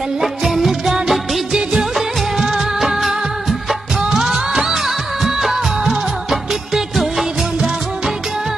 ਕੱਲਾ ਚੰਨ ਦਾ ਵੀ ਭਿੱਜ